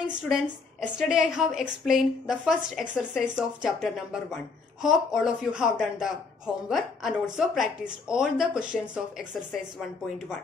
morning students. Yesterday I have explained the first exercise of chapter number 1. Hope all of you have done the homework and also practiced all the questions of exercise 1.1.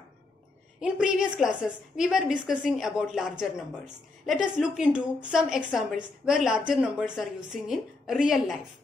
In previous classes, we were discussing about larger numbers. Let us look into some examples where larger numbers are using in real life.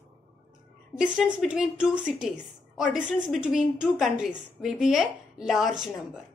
Distance between two cities or distance between two countries will be a large number.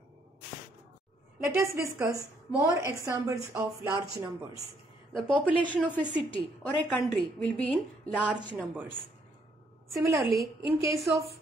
Let us discuss more examples of large numbers. The population of a city or a country will be in large numbers. Similarly, in case of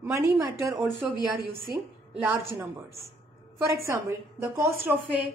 money matter also we are using large numbers. For example, the cost of a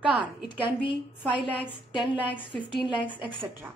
car, it can be 5 lakhs, 10 lakhs, 15 lakhs, etc.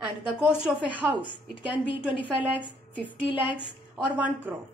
And the cost of a house, it can be 25 lakhs, 50 lakhs or 1 crore.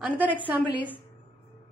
Another example is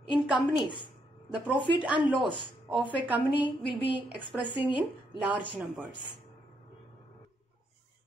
in companies, the profit and loss of a company will be expressing in large numbers.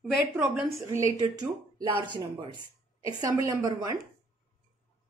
Word problems related to large numbers. Example number 1.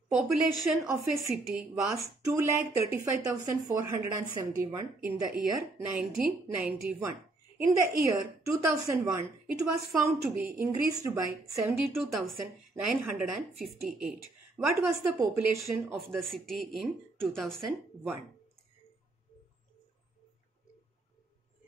Population of a city was 2,35,471 in the year 1991. In the year 2001, it was found to be increased by 72,958. What was the population of the city in 2001?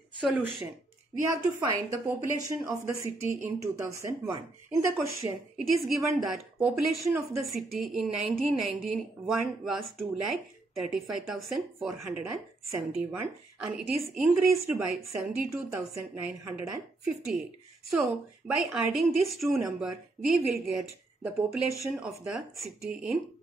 Solution. We have to find the population of the city in 2001. In the question, it is given that population of the city in 1991 was 2 lakh 35,471 and it is increased by 72,958. So, by adding this two number, we will get the population of the city in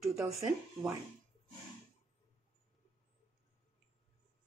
2001.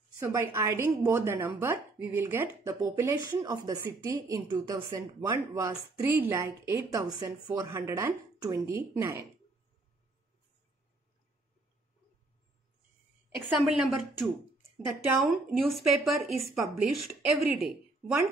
So by adding both the number, we will get the population of the city in 2001 was 3,08,429. Example number 2. The town newspaper is published every day. One,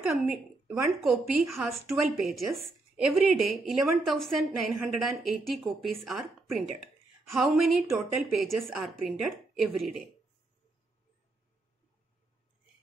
one copy has 12 pages. Every day 11,980 copies are printed. How many total pages are printed every day?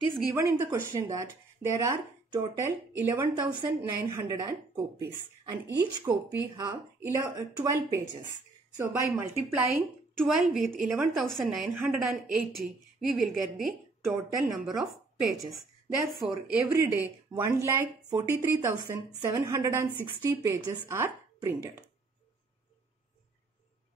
It is given in the question that there are total 11,900 copies and each copy have uh, 12 pages. So by multiplying 12 with 11,980 we will get the total number of pages. Therefore, every day 1,43,760 pages are printed.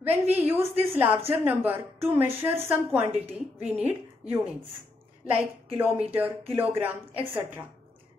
When we use this larger number to measure some quantity, we need units like kilometer, kilogram, etc.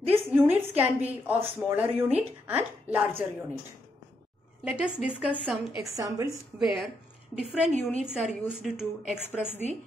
These units can be of smaller unit and larger unit. Let us discuss some examples where different units are used to express the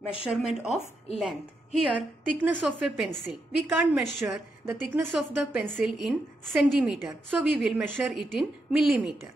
measurement of length. Here, thickness of a pencil. We can't measure the thickness of the pencil in centimeter. So, we will measure it in millimeter.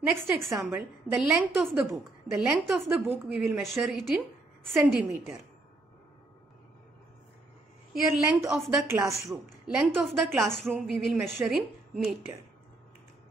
Next example, the length of the book. The length of the book, we will measure it in centimeter. Here, length of the classroom. Length of the classroom, we will measure in meter.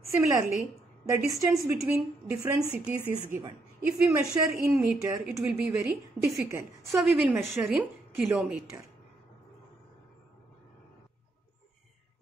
Similarly, the distance between different cities is given. If we measure in meter, it will be very difficult. So, we will measure in kilometer.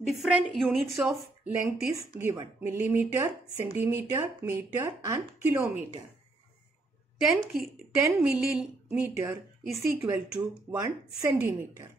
Different units of length is given. Millimeter, centimeter, meter and kilometer. 10, 10 millimeter is equal to 1 centimeter.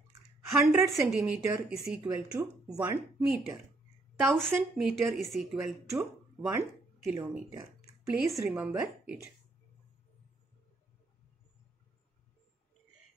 100 centimeter is equal to 1 meter. 1000 meter is equal to 1 kilometer. Please remember it.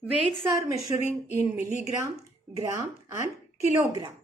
Weights are measuring in milligram, gram and kilogram.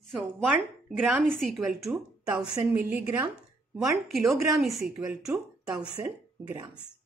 So 1 gram is equal to 1000 milligram, 1 kilogram is equal to 1000 grams.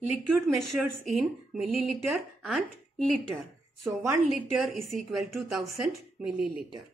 Liquid measures in milliliter and liter. So 1 liter is equal to 1000 milliliter.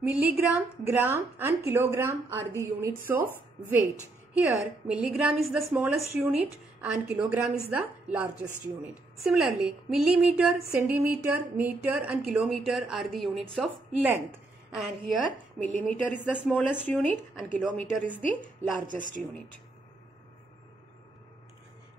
Milligram, gram and kilogram are the units of weight. Here milligram is the smallest unit and kilogram is the largest unit. Similarly, millimeter, centimeter, meter and kilometer are the units of length. And here millimeter is the smallest unit and kilometer is the largest unit.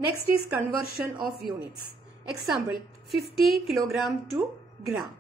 Next is conversion of units. Example 50 kilogram to gram.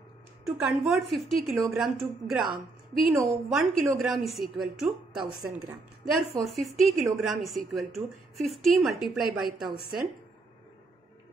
To convert 50 kilogram to gram, we know 1 kilogram is equal to 1000 gram. Therefore, 50 kilogram is equal to 50 multiplied by 1000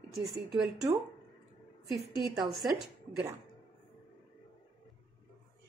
which is equal to 50,000 gram.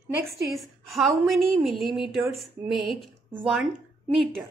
Next is how many millimeters make 1 meter.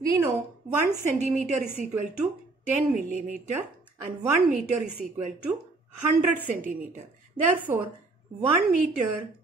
We know 1 centimeter is equal to 10 millimeter and 1 meter is equal to 100 centimeter. Therefore, 1 meter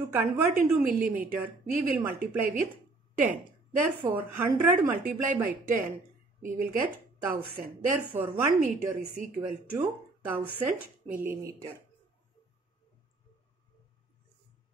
to convert into millimeter, we will multiply with 10. Therefore, 100 multiplied by 10, we will get 1000. Therefore, 1 meter is equal to 1000 millimeter.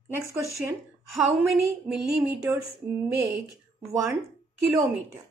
Next question. How many millimeters make 1 kilometer?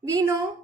We know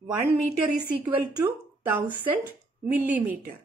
1 meter is equal to 1000 millimeter.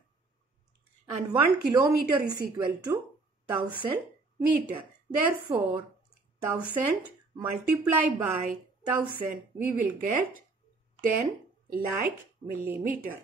And 1 kilometer is equal to 1000 meter. Therefore, 1000 multiplied by 1000 we will get 10 lakh millimeter.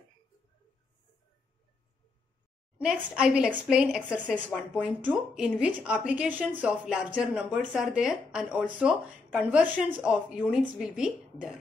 Next, I will explain exercise 1.2 in which applications of larger numbers are there and also conversions of units will be there.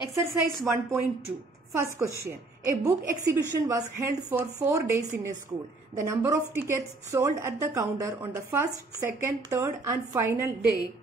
Exercise 1.2 First question. A book exhibition was held for four days in a school. The number of tickets sold at the counter on the first, second, third and final day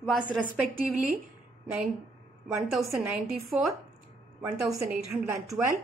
was respectively 9, 1094, 1812,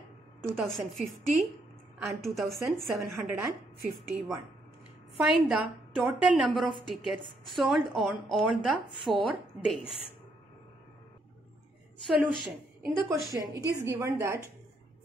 2050 and 2751. Find the total number of tickets sold on all the four days. Solution. In the question, it is given that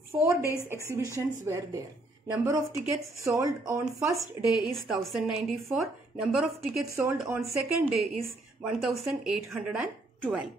four days exhibitions were there. Number of tickets sold on first day is 1094. Number of tickets sold on second day is 1812.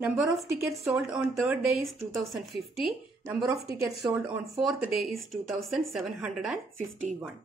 Number of tickets sold on third day is 2050. Number of tickets sold on fourth day is 2751.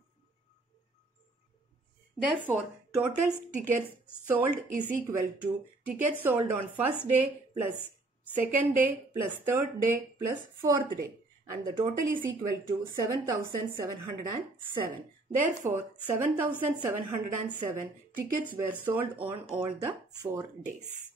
Therefore, total tickets sold is equal to tickets sold on first day plus second day plus third day plus fourth day and the total is equal to 7707. Therefore, 7707 tickets were sold on all the four days.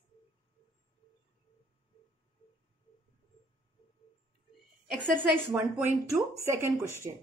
Exercise 1.2 second question.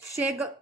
Shekhar,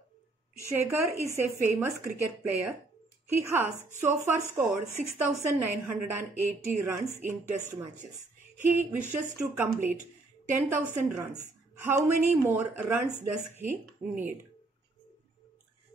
Shekhar is a famous cricket player. He has so far scored 6,980 runs in test matches. He wishes to complete 10,000 runs. How many more runs does he need?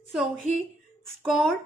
So he scored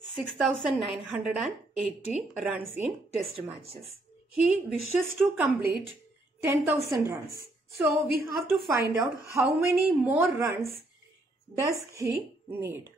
6,980 runs in test matches. He wishes to complete 10,000 runs. So we have to find out how many more runs does he need.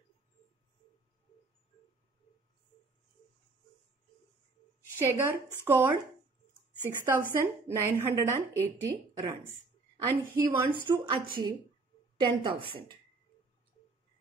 Shekhar scored 6980 runs and he wants to achieve 10,000.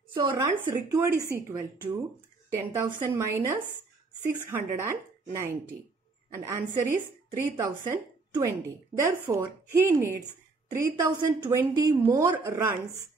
So runs required is equal to 10,000 minus 690 and answer is 3020. Therefore, he needs 3020 more runs.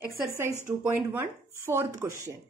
Exercise 2.1 fourth question.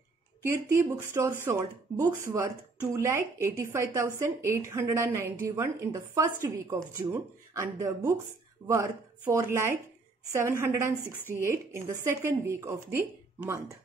Kirti bookstore sold books worth 2,85,891 in the first week of June and the books worth 4,768 in the second week of the month.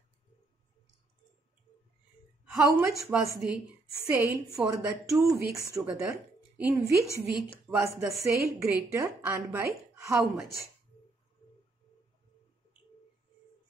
How much was the sale for the two weeks together? In which week was the sale greater and by how much?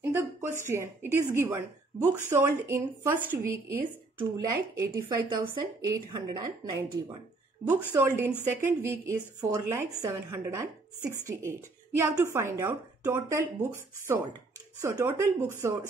In the question, it is given Books sold in first week is 2,85,891. Books sold in second week is 4,768. We have to find out total books sold. So total books sold,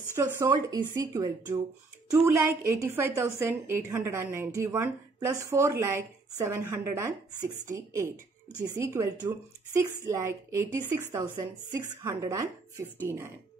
is equal to 2,85,891 plus 4,768. which is equal to 6,86,659.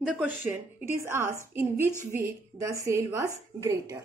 The question, it is asked in which week the sale was greater.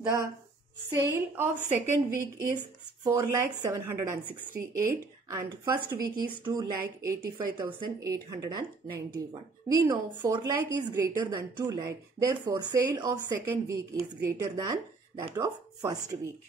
The sale of second week is 4 lakh 768 and first week is 2 lakh 85,891. We know 4 lakh is greater than 2 lakh. Therefore, sale of second week is greater than that of first week.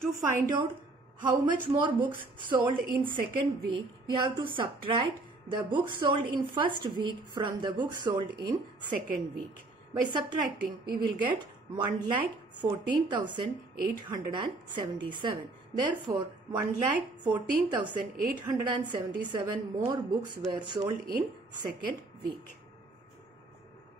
To find out how much more books sold in second week, we have to subtract the books sold in first week from the books sold in second week. By subtracting, we will get 1 lakh 14,877. Therefore, 1 lakh 14,877 more books were sold in second week.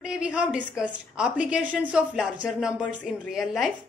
Today we have discussed applications of larger numbers in real life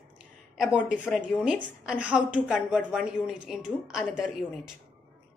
about different units and how to convert one unit into another unit.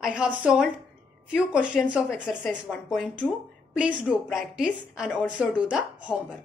I have solved few questions of exercise 1.2. Please do practice and also do the homework.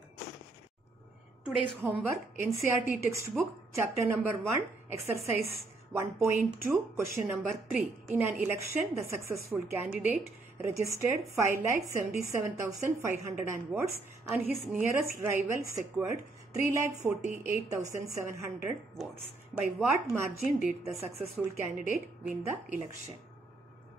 Today's homework NCERT textbook chapter number 1 exercise 1.2 question number 3. In an election the successful candidate registered 5,77,500 votes and his nearest rival secured 3,48,700 votes. By what margin did the successful candidate win the election?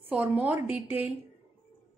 For more detailed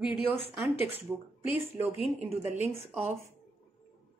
videos and textbook, please log in into the links of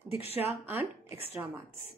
Diksha and Extra Maths.